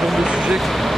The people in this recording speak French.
quel de sujets